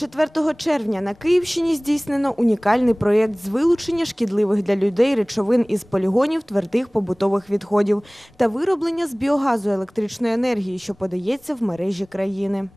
4 червня на Київщині здійснено унікальний проєкт з вилучення шкідливих для людей речовин із полігонів твердих побутових відходів та вироблення з біогазу електричної енергії, що подається в мережі країни.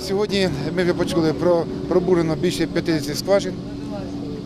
Сьогодні ми почули про пробурено більше 50 скважин.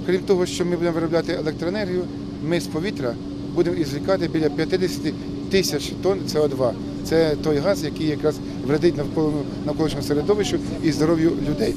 Крім того, що ми будемо виробляти електроенергію, ми з повітря будемо ізвікати біля 50 тисяч тонн СО2. Це той газ, який якраз вредить навколо навколишньому середовищу і здоров'ю людей.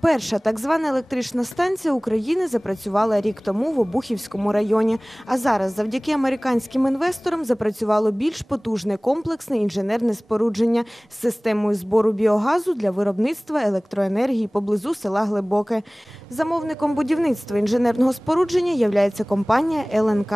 Перша так звана електрична станція України запрацювала рік тому в Обухівському районі. А зараз, завдяки американським інвесторам, запрацювало більш потужне комплексне інженерне спорудження з системою збору біогазу для виробництва електроенергії поблизу села Глибоке. Замовником будівництва інженерного спорудження являється компанія ЛНК.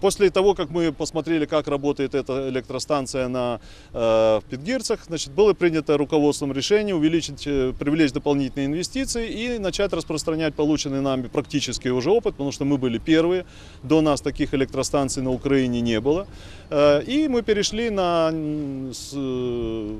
После того, как мы посмотрели, как работает эта электростанция на э, Петгирцах, значит, было принято руководством решение увеличить, э, привлечь дополнительные инвестиции и начать распространять полученный нами практический уже опыт, потому что мы были первые, до нас таких электростанций на Украине не было. Э, и мы перешли на, м, с, э,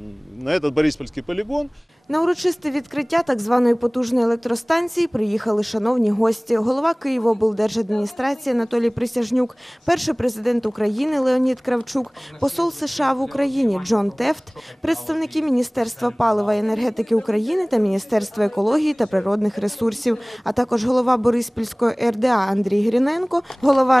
на этот Бориспольский полигон, На урочисте відкриття так званої потужної електростанції приїхали шановні гості. Голова Києвоблдержадміністрації Анатолій Присяжнюк, перший президент України Леонід Кравчук, посол США в Україні Джон Тефт, представники Міністерства палива і енергетики України та Міністерства екології та природних ресурсів, а також голова Бориспільської РДА Андрій Гріненко, голова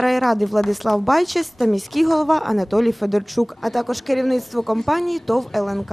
райради Владислав Байчес та міський голова Анатолій Федорчук, а також керівництво компанії ТОВ ЛНК.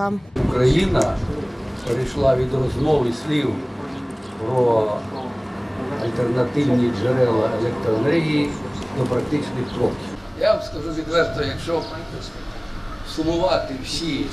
Україна перейшла від розмови слів про альтернативні джерела електроенергії до практичних кроків. Я вам скажу відверто, якщо сумувати всі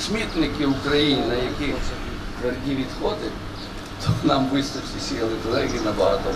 смітники України, на яких тверді відходи, то нам вистачить всі електроенергії на багато.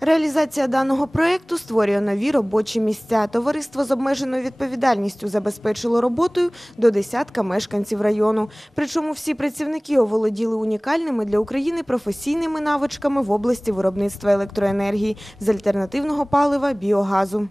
Реалізація даного проєкту створює нові робочі місця. Товариство з обмеженою відповідальністю забезпечило роботою до десятка мешканців району. Причому всі працівники оволоділи унікальними для України професійними навичками в області виробництва електроенергії з альтернативного палива біогазу.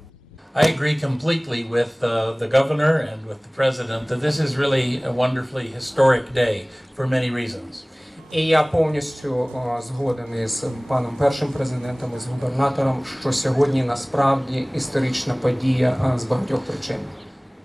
I agree completely with uh, the governor and with the president that this is really a wonderfully historic day for many reasons. І я повністю згоден із паном першим президентом і з губернатором, що сьогодні насправді історична подія е, з багатьох причин.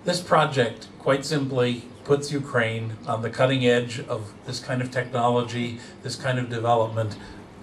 This project, quite simply, puts Ukraine on the cutting edge of this kind of technology, this kind of development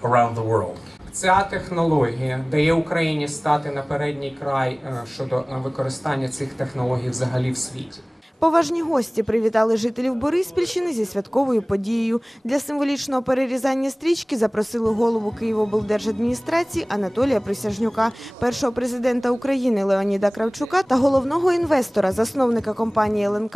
around the world. Ця технологія дає Україні стати на передній край е, щодо е, використання цих технологій взагалі в світі. Поважні гості привітали жителів Бориспільщини зі святковою подією. Для символічного перерізання стрічки запросили голову Києвоблдержадміністрації Анатолія Присяжнюка, першого президента України Леоніда Кравчука та головного інвестора, засновника компанії ЛНК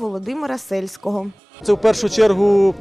Володимира Сельського. Це в першу чергу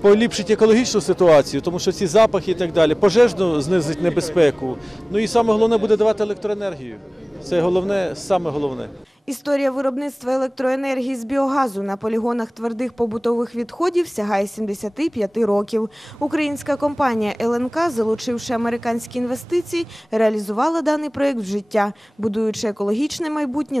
поліпшить екологічну ситуацію, тому що ці запахи і так далі, пожежно знизить небезпеку. Ну і саме головне буде давати електроенергію. Це головне, саме головне. Історія виробництва електроенергії з біогазу на полігонах твердих побутових відходів сягає 75 років. Українська компанія ЛНК, залучивши американські інвестиції, реалізувала даний проєкт в життя, будуючи екологічне майбутнє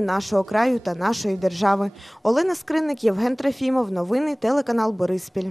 нашого краю та нашої держави. Олена Скринник, Євген Трофімов. Новини телеканал Бориспіль.